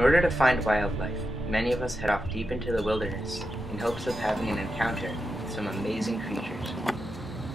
order to find wildlife, many of us head off deep into the wilderness in hopes of having an encounter with some amazing creatures.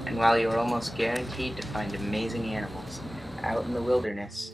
And while you are almost guaranteed to find amazing animals out in the wilderness,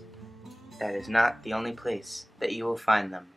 that is not the only place that you will find them.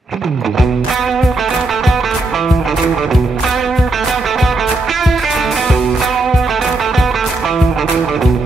Over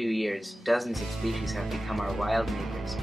few years, dozens of species have become our wild neighbors,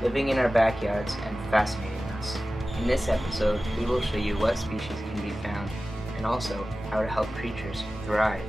living in our backyards and fascinating us. In this episode, we will show you what species can be found and also how to help creatures thrive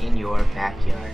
in your backyard.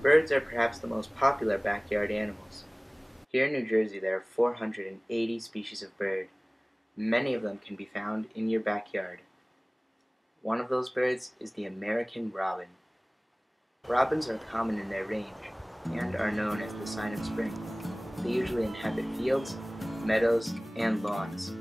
Birds are perhaps the most popular backyard animals. Here in New Jersey, there are 480 species of bird. Many of them can be found in your backyard. One of those birds is the American robin. Robins are common in their range and are known as the sign of spring. They usually inhabit fields, meadows, and lawns.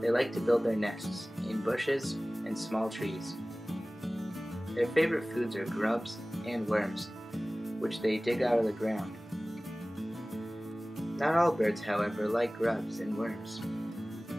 They like to build their nests in bushes and small trees. Their favorite foods are grubs and worms, which they dig out of the ground. Not all birds, however, like grubs and worms.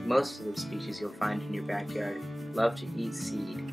Most of the species you'll find in your backyard love to eat seed.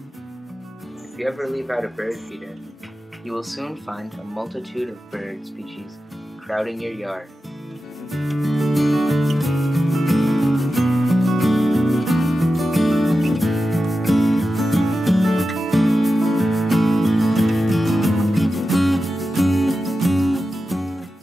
If you ever leave out a bird feeder, you will soon find a multitude of bird species crowding your yard.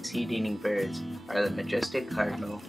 Seed-eating birds are the majestic cardinal,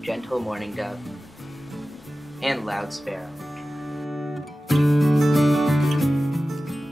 gentle mourning dove, and loud sparrow.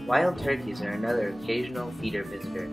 Wild turkeys are another occasional feeder visitor.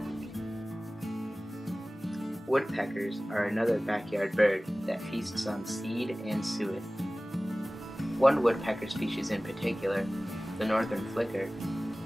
Woodpeckers are another backyard bird that feasts on seed and suet. One woodpecker species in particular, the northern flicker,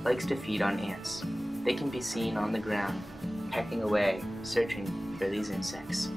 likes to feed on ants. They can be seen on the ground, pecking away, searching for these insects.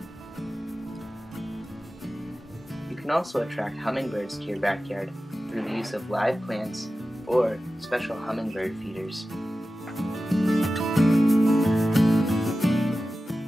You can also attract hummingbirds to your backyard through the use of live plants or special hummingbird feeders.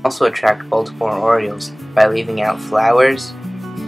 Also attract Baltimore Orioles by leaving out flowers,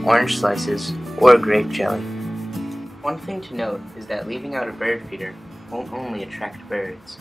orange slices, or grape jelly. One thing to note is that leaving out a bird feeder won't only attract birds.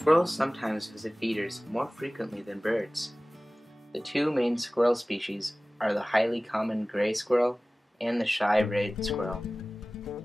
Squirrels sometimes visit feeders more frequently than birds. The two main squirrel species are the highly common gray squirrel and the shy-red squirrel.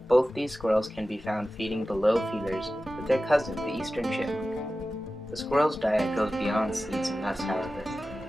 Both these squirrels can be found feeding below feeders with their cousin, the eastern chipmunk. The squirrel's diet goes beyond seeds and nuts, however.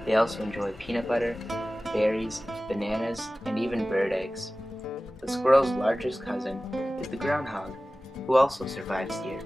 They also enjoy peanut butter, berries, bananas, and even bird eggs. The squirrel's largest cousin is the groundhog, who also survives here.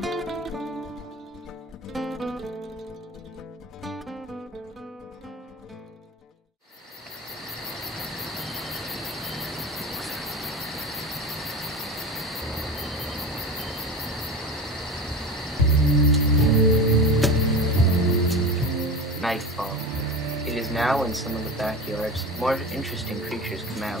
Now in some of the backyard's more interesting creatures come out.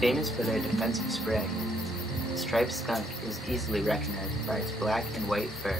Famous for their defensive spray, the striped skunk is easily recognized by its black and white fur.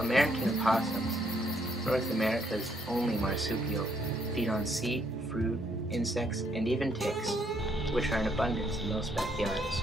American opossums, North America's only marsupial, feed on seed, fruit, insects, and even ticks, which are in abundance in most backyards.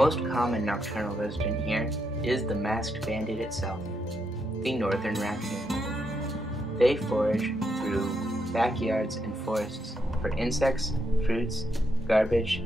Most common nocturnal resident here is the masked bandit itself, the northern raccoon. They forage through backyards and forests for insects, fruits, garbage,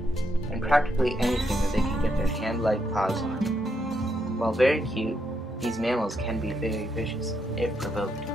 and practically anything that they can get their hand-like paws on. While very cute, these mammals can be very vicious if provoked.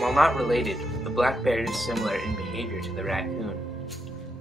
While not related, the black bear is similar in behavior to the raccoon.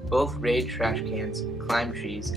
Both raid trash cans, climb trees,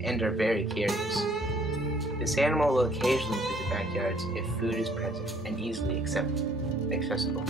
and are very curious. This animal will occasionally visit backyards if food is present and easily accessible.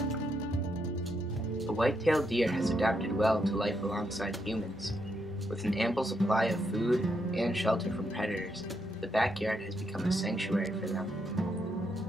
The white-tailed deer has adapted well to life alongside humans. With an ample supply of food and shelter from predators, the backyard has become a sanctuary for them.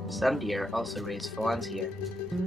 Some deer also raise fawns here,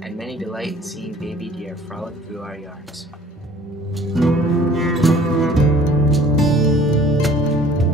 and many delight in seeing baby deer frolic through our yards.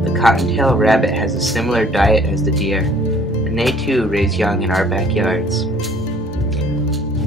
The cottontail rabbit has a similar diet as the deer, and they too raise young in our backyards.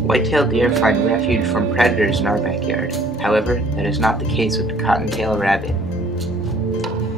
White-tailed deer find refuge from predators in our backyard. However, that is not the case with the cottontail rabbit.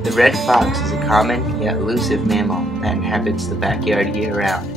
The red fox is a common yet elusive mammal that inhabits the backyard year-round.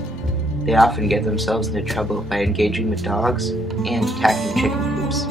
They often get themselves into trouble by engaging with dogs and attacking chicken coops.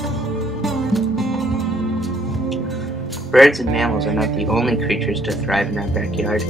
Birds and mammals are not the only creatures to thrive in our backyard.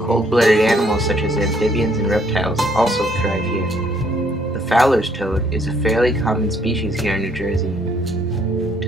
Cold-blooded animals such as amphibians and reptiles also thrive here. The Fowler's toad is a fairly common species here in New Jersey.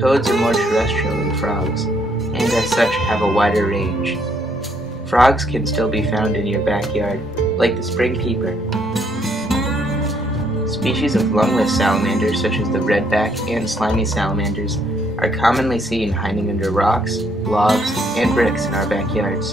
Toads are more terrestrial than frogs, and as such have a wider range. Frogs can still be found in your backyard, like the spring peeper, Species of lungless salamanders such as the redback and slimy salamanders are commonly seen hiding under rocks, logs, and bricks in our backyards.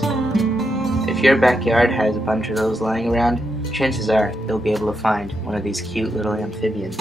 If your backyard has a bunch of those lying around, chances are you'll be able to find one of these cute little amphibians.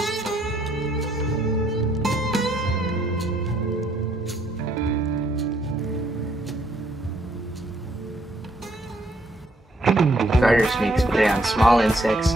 Garter snakes prey on small insects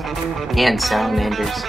and salamanders.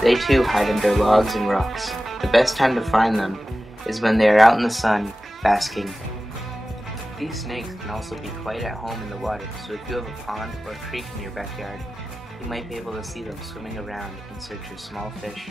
They too hide under logs and rocks. The best time to find them is when they are out in the sun, basking. These snakes can also be quite at home in the water, so if you have a pond or a creek in your backyard, you might be able to see them swimming around in search of small fish.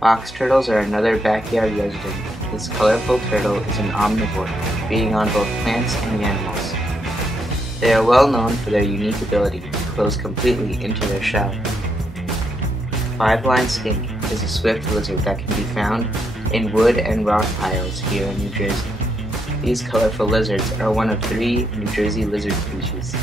Box turtles are another backyard resident. This colorful turtle is an omnivore, feeding on both plants and animals. They are well known for their unique ability to close completely into their shell. Five-line skink is a swift lizard that can be found in wood and rock piles here in New Jersey. These colorful lizards are one of three New Jersey lizard species.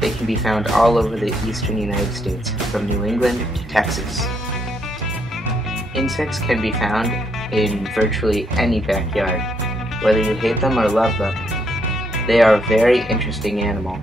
They can be found all over the eastern United States, from New England to Texas. Insects can be found in virtually any backyard. Whether you hate them or love them, they are a very interesting animal.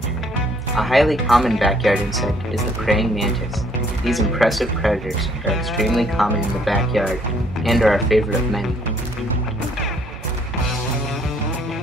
A highly common backyard insect is the praying mantis. These impressive predators are extremely common in the backyard and are a favorite of many.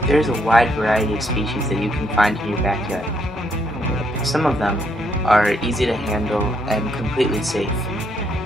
There is a wide variety of species that you can find in your backyard. Some of them are easy to handle and completely safe.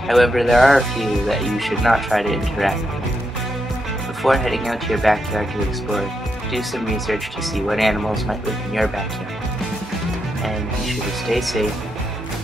However, there are a few that you should not try to interact with. Before heading out to your backyard to explore, do some research to see what animals might live in your backyard. And be sure to stay safe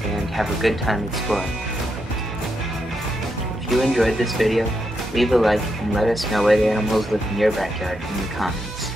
and have a good time exploring. If you enjoyed this video, leave a like and let us know what animals live in your backyard in the comments.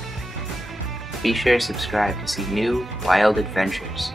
Be sure to subscribe to see new wild adventures.